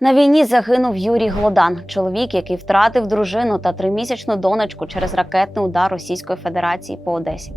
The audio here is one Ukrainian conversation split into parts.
На війні загинув Юрій Глодан, чоловік, який втратив дружину та тримісячну донечку через ракетний удар Російської Федерації по Одесі.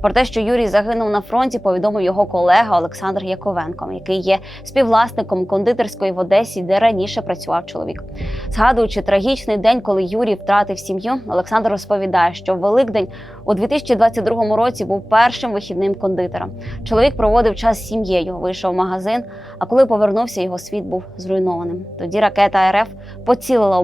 Про те, що Юрій загинув на фронті, повідомив його колега Олександр Яковенко, який є співвласником кондитерської в Одесі, де раніше працював чоловік. Згадуючи трагічний день, коли Юрій втратив сім'ю, Олександр розповідає, що Великдень у 2022 році був першим вихідним кондитера. Чоловік проводив час з сім'єю, вийшов в магазин. А коли повернувся, його світ був зруйнованим. Тоді ракета РФ поцілила у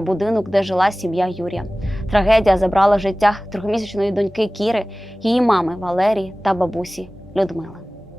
будинок, де жила сім'я Юрія. Трагедія забрала життя трьохмісячної доньки Кіри, її мами Валерії та бабусі Людмили.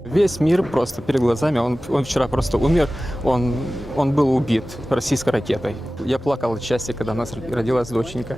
Весь мир просто перед глазами, он, он вчера просто умер, он, он был убит российской ракетой. Я плакал от счастья, когда у нас родилась доченька.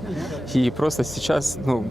И просто сейчас, ну,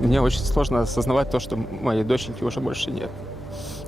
мне очень сложно осознавать то, что моей доченьки уже больше нет.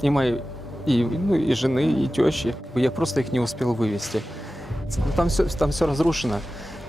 И моей, и, ну, и жены, и тещи. Я просто их не успел вывести. Ну, Там все, там все разрушено.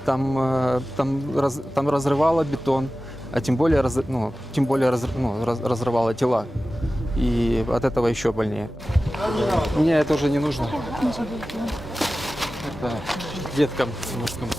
Там, э, там, раз, там разрывало бетон, а тем более, раз, ну, тем более раз, ну, раз- разрывало тела. И от этого еще больнее. Мне это уже не нужно. Деткам мужскому.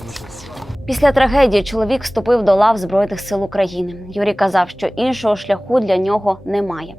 Після трагедії чоловік вступив до лав Збройних сил України. Юрій казав, що іншого шляху для нього немає.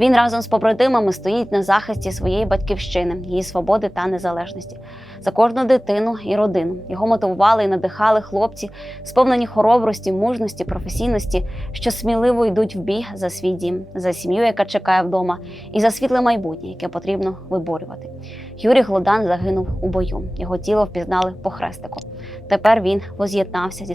Він разом з побратимами стоїть на захисті своєї батьківщини, її свободи та незалежності. За кожну дитину і родину його мотивували і надихали хлопці, сповнені хоробрості, мужності, професійності, що сміливо йдуть в бій за свій дім, за сім'ю, яка чекає вдома, і за світле майбутнє, яке потрібно виборювати. Юрій Глодан загинув у бою. Його його тіло впізнали по хрестику. Тепер він воз'єднався зі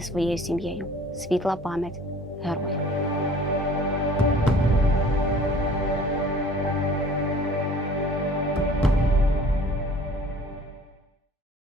своєю сім'єю. Світла пам'ять героя.